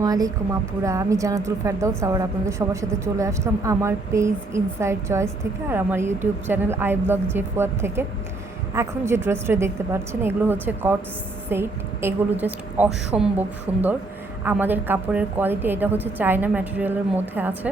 ওয়ালাইকুম আপুরা, আমি জানাতুল ফেরদাউস, আবার আপনাদের সবার সাথে চলে আসলাম আমার পেজ ইনসাইড চয়েস থেকে আর আমার ইউটিউব চ্যানেল আই ব্লগ জেফুয়ার থেকে। এখন যে ড্রেসটা দেখতে পাচ্ছেন, এগুলো হচ্ছে কট সেট এগুলো জাস্ট অসম্ভব সুন্দর। আমাদের কাপড়ের কোয়ালিটি এটা হচ্ছে চায়না ম্যাটেরিয়ালের মধ্যে আছে।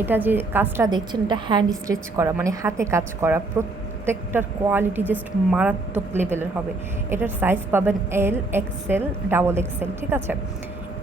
এটা যে কাজটা দেখছেন, এটা হ্যান্ড স্টিচ করা মানে হাতে কাজ করা। প্রত্যেকটার কোয়ালিটি জাস্ট মারাত্মক লেভেলের হবে। এটার সাইজ পাবেন এল এক্সেল ডাবল এক্সেল ঠিক আছে?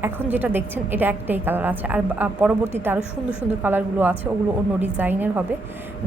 এখন যেটা দেখছেন, এটা একটাই কালার আছে। আর পরবর্তীতে আরও সুন্দর সুন্দর কালারগুলো আছে, ওগুলো অন্য ডিজাইনের হবে।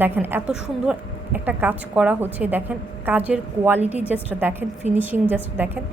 দেখেন, এত সুন্দর একটা কাজ করা হচ্ছে। দেখেন, কাজের কোয়ালিটি জাস্ট দেখেন ফিনিশিং জাস্ট দেখেন।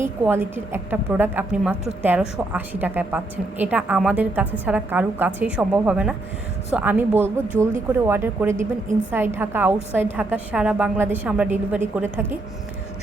এই কোয়ালিটির একটা প্রোডাক্ট আপনি মাত্র তেরোশো আশি টাকায় পাচ্ছেন। এটা আমাদের কাছে ছাড়া কারও কাছেই সম্ভব হবে না। সো আমি বলব, জলদি করে অর্ডার করে দিবেন। ইনসাইড ঢাকা আউটসাইড ঢাকা, সারা বাংলাদেশে আমরা ডেলিভারি করে থাকি।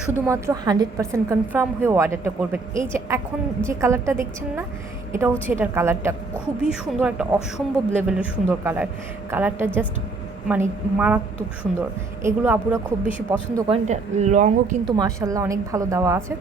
শুধুমাত্র হান্ড্রেড পার্সেন্ট কনফার্ম হয়ে অর্ডারটা করবেন। এই যে এখন যে কালারটা দেখছেন না, এটা হচ্ছে এটার কালারটা। খুবই সুন্দর, একটা অসম্ভব লেভেলের সুন্দর কালার। কালারটা জাস্ট মানে মারাত্মক সুন্দর। এগুলো আপুরা খুব বেশি পছন্দ করেন। লংও কিন্তু মার্শাল্লাহ অনেক ভালো দেওয়া আছে।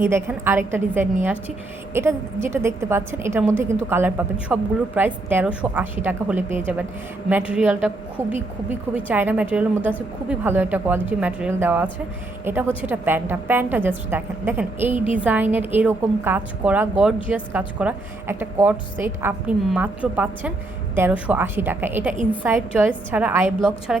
এই দেখেন, আরেকটা ডিজাইন নিয়ে আসছি। এটা যেটা দেখতে পাচ্ছেন, এটার মধ্যে কিন্তু কালার পাবেন। সবগুলোর প্রাইস তেরোশো আশি টাকা হলে পেয়ে যাবেন। ম্যাটেরিয়ালটা খুবই খুবই খুবই চায়না ম্যাটেরিয়ালের মধ্যে আছে। খুবই ভালো একটা কোয়ালিটির ম্যাটেরিয়াল দেওয়া আছে। এটা হচ্ছে এটা প্যান্টটা প্যান্টটা জাস্ট দেখেন দেখেন, এই ডিজাইনের এরকম কাজ করা গর্জিয়াস কাজ করা একটা কট সেট আপনি মাত্র পাচ্ছেন তেরোশো আশি টাকা। এটা ইনসাইড চয়েস ছাড়া আই ব্লক ছাড়া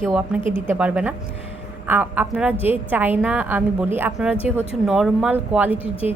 কেউ আপনাকে দিতে পারবে না। আপনারা যে চায়না আমি বলি, আপনারা যে হচ্ছে নর্মাল কোয়ালিটির যে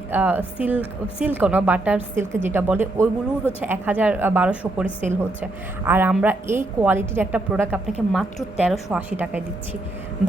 সিল্ক সিল্ক না বাটার সিল্ক যেটা বলে ওইগুলো হচ্ছে এক হাজার বারোশো করে সেল হচ্ছে। আর আমরা এই কোয়ালিটির একটা প্রোডাক্ট আপনাকে মাত্র তেরোশো আশি টাকায় দিচ্ছি।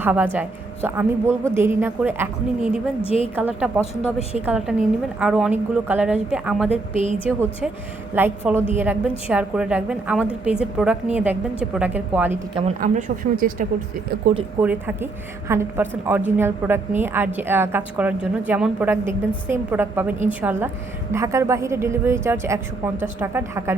ভাবা যায়। সো আমি বলব দেরি না করে এখনই নিয়ে নেবেন। যেই কালারটা পছন্দ হবে সেই কালারটা নিয়ে নেবেন। আরও অনেকগুলো কালার আসবে। আমাদের পেজে হচ্ছে লাইক ফলো দিয়ে রাখবেন শেয়ার করে রাখবেন। আমাদের পেজের প্রোডাক্ট নিয়ে দেখবেন যে প্রোডাক্টের কোয়ালিটি কেমন। আমরা সবসময় চেষ্টা করছি, করে- থাকি হান্ড্রেড পার্সেন্ট অরিজিনাল প্রোডাক্ট নিয়ে আর কাজ করার জন্য। যেমন প্রোডাক্ট দেখবেন সেম প্রোডাক্ট পাবেন ইনশাল্লাহ ঢাকার বাইরে ডেলিভারি চার্জ একশো পঞ্চাশ টাকা, ঢাকার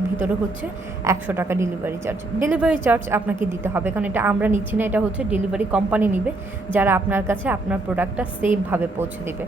ভিতরে হচ্ছে একশো টাকা ডেলিভারি চার্জ ডেলিভারি চার্জ আপনাকে দিতে হবে। কারণ এটা আমরা নিচ্ছি না, এটা হচ্ছে ডেলিভারি কোম্পানি নিবে। যারা আপনার কাছে আপনার প্রোডাক্টটা সেফভাবে পৌঁছে দেবে।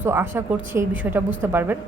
সো আশা করছি এই বিষয়টা বুঝতে পারবেন।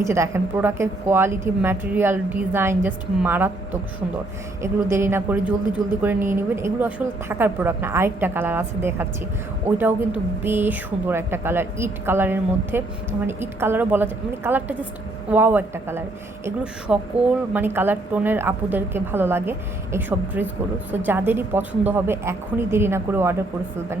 এই যে দেখেন প্রোডাক্টের কোয়ালিটি ম্যাটেরিয়াল ডিজাইন জাস্ট মারাত্মক সুন্দর। এগুলো দেরি না করে জলদি জলদি করে নিয়ে নেবেন। এগুলো আসলে থাকার প্রোডাক্ট না, আরেকটা কালার আছে দেখাচ্ছি। ওইটাও কিন্তু বেশ সুন্দর একটা কালার ইট কালারের মধ্যে। মানে ইট কালারও বলা যায় মানে কালারটা জাস্ট ওয়াও একটা কালার এগুলো সকল মানে কালার টোনের আপুদেরকে ভালো লাগে এইসব ড্রেসগুলো সো যাদেরই পছন্দ হবে, এখনই দেরি না করে অর্ডার করে ফেলবেন।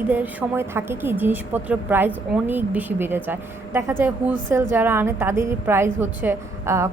ঈদের সময় থাকে কি, জিনিসপত্রের প্রাইস অনেক বেশি বেড়ে যায়। দেখা যায় হোলসেল যারা আনে তাদেরই প্রাইস হচ্ছে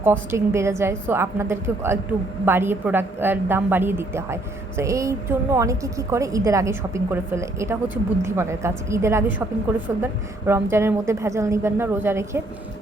কস্টিং বেড়ে যায় সো আপনাদেরকে একটু বাড়িয়ে প্রোডাক্ট দাম বাড়িয়ে দিতে হয়। সো এই জন্য অনেকে কি করে, ঈদের আগে শপিং করে ফেলে। এটা হচ্ছে বুদ্ধিমানের কাজ। ঈদের আগে শপিং করে ফেলবেন, রমজানের মধ্যে ভেজাল নেবেন না, রোজা রেখে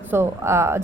সো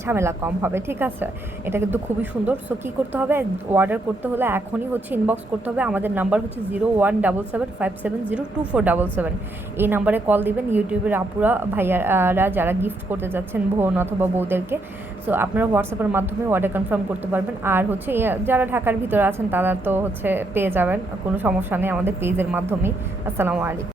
ঝামেলা কম হবে, ঠিক আছে? এটা কিন্তু খুবই সুন্দর। সো কী করতে হবে? অর্ডার করতে হলে এখনই হচ্ছে ইনবক্স করতে হবে। আমাদের নাম্বার হচ্ছে zero one double seven five seven zero two four double seven এই নাম্বারে কল দিবেন ইউটিউবের আপুরা, ভাইয়ারা যারা গিফট করতে যাচ্ছেন, বোন অথবা বউদেরকে। সো আপনারা হোয়াটসঅ্যাপের মাধ্যমে অর্ডার কনফার্ম করতে পারবেন। আর হচ্ছে যারা ঢাকার ভিতরে আছেন, তারা তো হচ্ছে পেয়ে যাবেন। কোনো সমস্যা নেই আমাদের পেজের মাধ্যমেই। আসসালামু আলাইকুম।